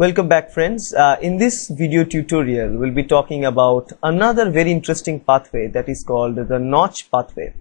Welcome back friends. Uh, in this video tutorial, we'll be talking about another very interesting pathway that is called the notch pathway.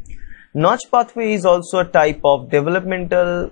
Notch pathway is also a type of developmental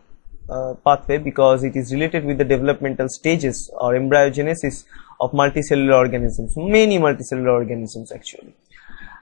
uh, pathway because it is related with the developmental stages or embryogenesis of multicellular organisms, many multicellular organisms actually.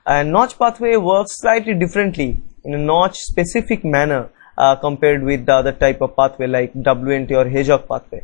And notch pathway works slightly differently in a notch specific manner uh, compared with the other type of pathway like WNT or Hedgehog pathway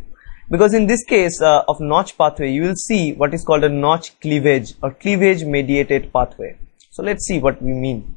because in this case uh, of notch pathway you will see what is called a notch cleavage or cleavage mediated pathway. So let's see what we mean.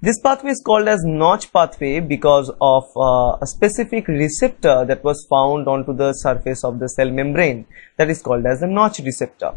This pathway is called as notch pathway because of uh, a specific receptor that was found onto the surface of the cell membrane that is called as the notch receptor.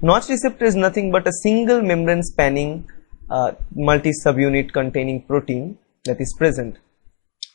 Notch receptor is nothing but a single membrane spanning uh, multi subunit containing protein that is present.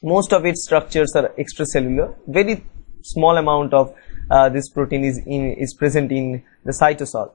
Most of its structures are extracellular very small amount of uh, this protein is in is present in the cytosol.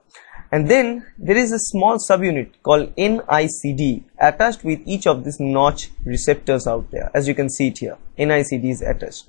And then there is a small subunit called NICD attached with each of these notch receptors out there. As you can see it here NICD is attached.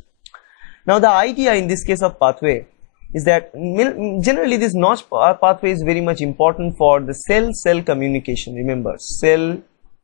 Now the idea in this case of pathway is that generally this notch pathway is very much important for the cell cell communication. Remember cell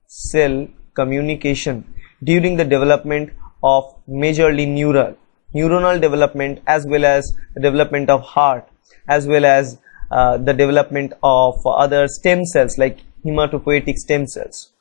cell communication during the development of majorly neural neuronal development as well as development of heart as well as uh, the development of other stem cells like hematopoietic stem cells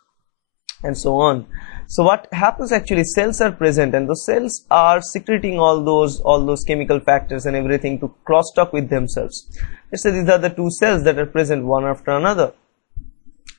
and so on. So what happens actually cells are present and those cells are secreting all those all those chemical factors and everything to crosstalk with themselves. Let's say these are the two cells that are present one after another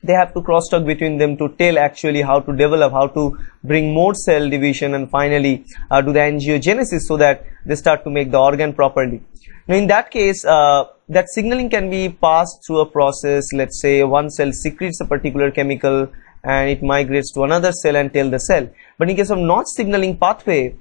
they have to crosstalk between them to tell actually how to develop, how to bring more cell division and finally uh, do the angiogenesis so that they start to make the organ properly. Now in that case, uh, that signaling can be passed through a process, let's say one cell secretes a particular chemical and it migrates to another cell and tell the cell. But in case of notch signaling pathway,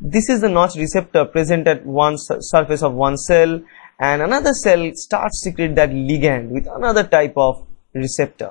this is the notch receptor present at one surface of one cell and another cell starts secrete that ligand with another type of receptor.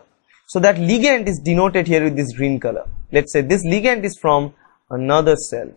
So that ligand is denoted here with this green color. Let's say this ligand is from another cell,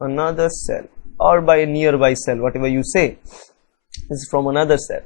another cell or by a nearby cell, whatever you say, this is from another cell.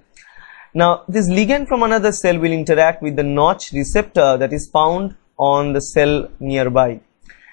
Now this ligand from another cell will interact with the notch receptor that is found on the cell nearby.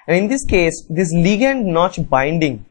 And in this case, this ligand notch binding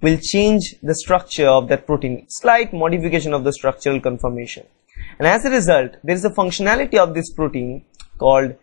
will change the structure of that protein, slight modification of the structural conformation and as a result there is a functionality of this protein called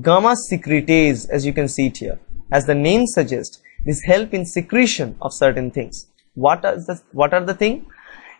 gamma secretase as you can see it here. As the name suggests this help in secretion of certain things. What are the what are the thing?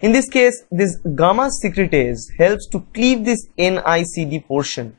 In this case this gamma secretase helps to cleave this NICD portion.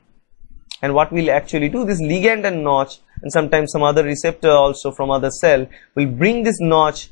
And what we'll actually do this ligand and notch and sometimes some other receptor also from other cell will bring this notch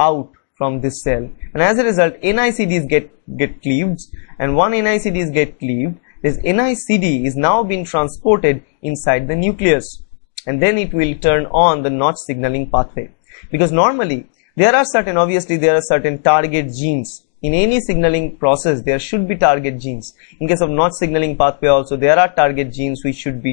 out from this cell. And as a result NICDs get get cleaved. And one NICDs get cleaved this NICD is now being transported inside the nucleus. And then it will turn on the notch signaling pathway. Because normally there are certain obviously there are certain target genes. In any signaling process there should be target genes. In case of notch signaling pathway also there are target genes which should be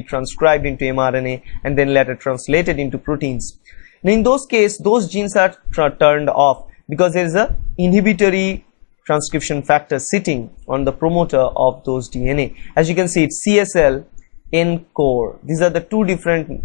transcribed into mRNA and then later translated into proteins. In those case those genes are turned off because there is a inhibitory transcription factor sitting on the promoter of those DNA. As you can see, it's CSL N-core. These are the two different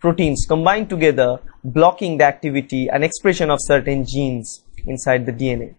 proteins combined together blocking the activity and expression of certain genes inside the DNA,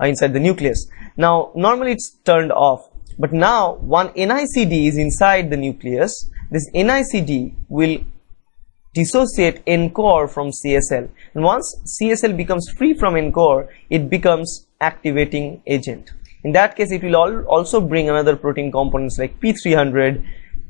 uh, inside the nucleus. Now, normally it's turned off, but now one NICD is inside the nucleus. This NICD will dissociate N-core from CSL. And once CSL becomes free from N-core, it becomes activating agent. In that case, it will also bring another protein components like P300,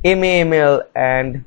MAML and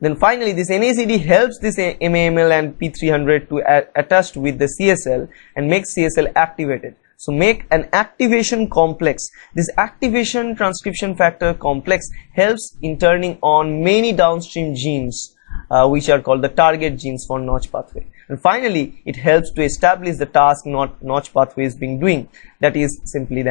then finally this NICD helps this MAML and P300 to attach with the CSL and make CSL activated. So make an activation complex. This activation transcription factor complex helps in turning on many downstream genes uh, which are called the target genes for notch pathway. And finally, it helps to establish the task not notch pathway is being doing. That is simply the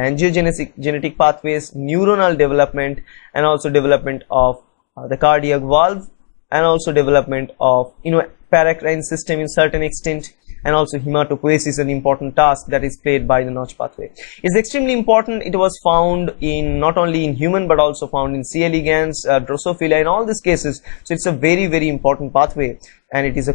angiogenetic genetic pathways, neuronal development, and also development of uh, the cardiac valve, and also development of you know paracrine system in certain extent, and also hematopoiesis is an important task that is played by the notch pathway. It's extremely important. It was found in not only in human but also found in C. elegans, uh, Drosophila in all these cases. So it's a very very important pathway and it is a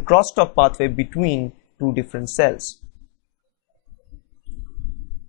crosstalk pathway between two different cells.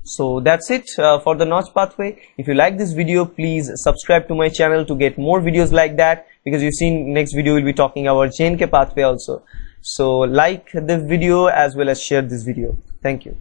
So that's it uh, for the notch pathway. If you like this video, please subscribe to my channel to get more videos like that because you've seen next video we'll be talking about JNK pathway also. So like the video as well as share this video. Thank you.